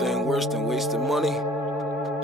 thing worse than wasting money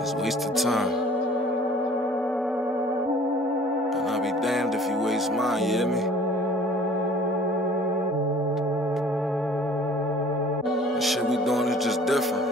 is wasted time. And I'll be damned if you waste mine, you hear me? The shit we doing is just different.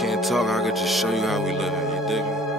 Can't talk, I could just show you how we living, you dig me?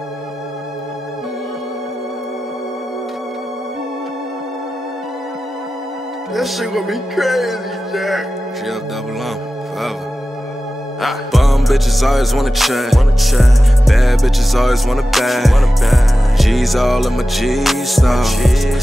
That shit gonna be crazy, Jack. GF double M, forever. Ah. Bum bitches always wanna chat. Wanna chat, Bad bitches always wanna bag. wanna bag. G's all in my. G's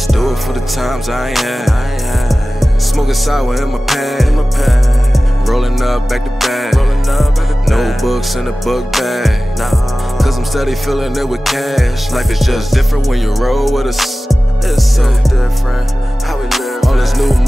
Do it for the times I ain't had. I had Smoking sour in my in my pad. Rolling up back to back. Rolling up the No back. books in the book bag. Nah, Cause I'm steady filling it with cash. Life is just different when you roll with us. it's so different. How we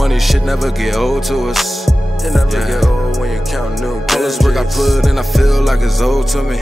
money shit never get old to us. It never Yeah. get old when you count new All this work I put in, I feel like it's old to me.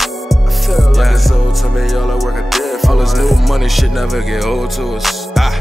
I feel like it's old to me. All the work I did for All this new money shit never get old to us. Ah,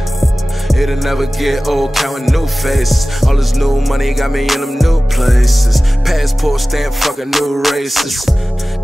it'll never get old counting new faces. All this new money got me in them new places. Passport stamp, fucking new races.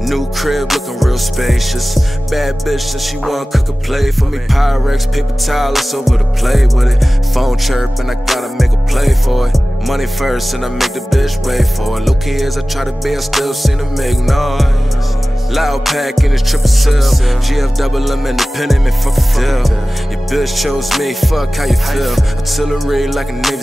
New crib looking real spacious. Bad bitch that she wanna cook a play for me. Pyrex, paper towel, it's over to play with it. Phone chirp and I gotta make a play for it. Money first and I make the bitch wait for it. Low key as I try to be, I still seem to make noise. Loud pack in his triple cell. GF double M independent, man, fuck a deal. Your bitch chose me, fuck how you feel. Artillery like a Navy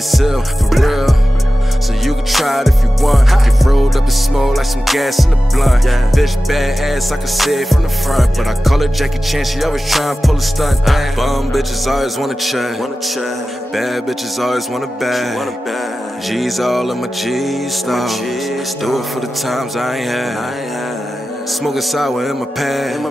SEAL, for real. So you can try it if you want. Get rolled up and smoke like some gas in the blunt. Yeah. Bitch badass, I can see it from the front. But I call her Jackie Chan, she always try and pull a stunt. Damn. Uh. Bum bitches always wanna chat. Wanna chat, Bad bitches always wanna bag. wanna bag. G's all in my G stars. Do it for the times I ain't I had Smoking sour in my pad. in my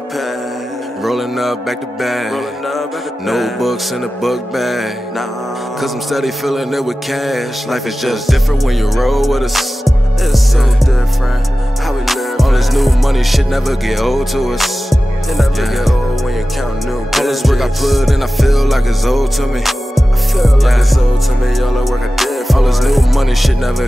pad. Rolling up back to back. Rolling up at the No books in the book bag. Nah, Cause I'm steady filling it with cash. Life is just different when you roll with us. it's so different. How we live. All this new money shit never get old to us. It never Yeah. get old when you count new All this work I put in, I feel like it's old to me. I feel like Yeah. it's old to me. All the work I did for All this new money shit never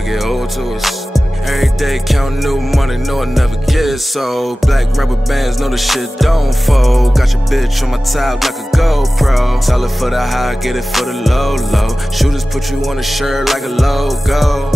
get old to us. Every day count new money, no I never get old. Black rubber bands, know the shit don't fold. Got your bitch on my top like a GoPro. Tell it for the high, get it for the low low. Shooters put you on a shirt like a logo.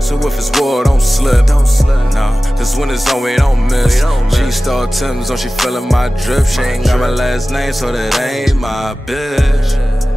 So if it's war, don't slip. Don't slip. No, cause when it's on, we don't miss. We don't miss. G-Star Tim's on, she feeling my drip. She ain't got my last name, so that ain't my bitch.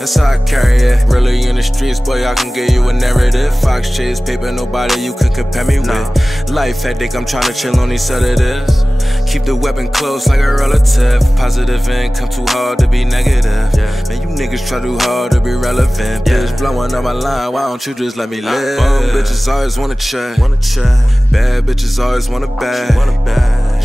That's how I carry it. Really in the streets, boy, I can give you a narrative. Foxx Chasepaper, nobody you could compare me with. Life hectic, I'm tryna chill on these sedatives. Keep the weapon close like a relative. Positive income too hard to be negative. Yeah. Man, you niggas try too hard to be relevant. Yeah. Bitch, blowing up my line, why don't you just let me live? bum bitches always wanna check. Wanna chat, Bad bitches always wanna bag. wanna bag.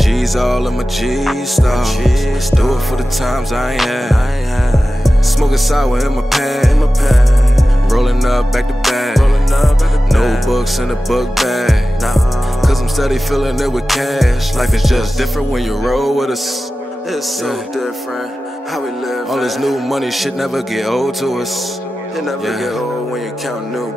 G's all in my G stars. Do it for the times I ain't I had. had Smoking sour in my in my pad. Rolling up back to back. Rolling up at the No books in the book bag. Nah, Cause I'm steady filling it with cash. Life is just different when you roll with us. it's so Yeah. different. How we live. All this new money shit never get old to us. It never Yeah. get old when you count new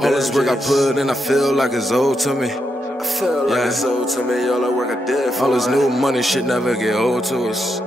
All this work I put in, I feel like it's old to me. I feel like Yeah. it's old to me. All the work I did for All this new money shit never get old to us.